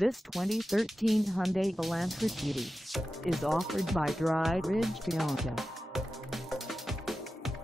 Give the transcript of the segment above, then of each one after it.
This 2013 Hyundai Elantra GT is offered by Dry Ridge Toyota.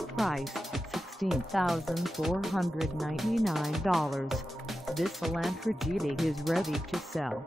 Priced at $16,499, this Elantra GT is ready to sell.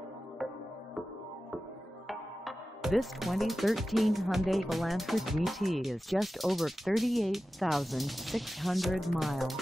This 2013 Hyundai Elantra GT is just over 38,600 miles.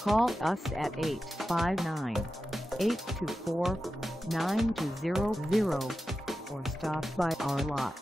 Call us at 859-824-9200 or stop by our lot.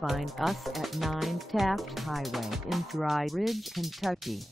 Find us at 9 Taft Highway in Dry Ridge, Kentucky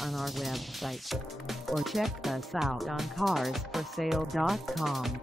on our website or check us out on carsforsale.com.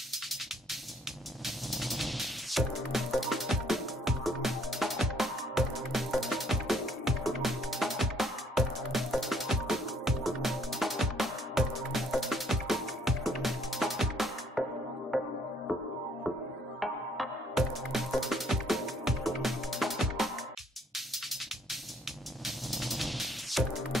Thank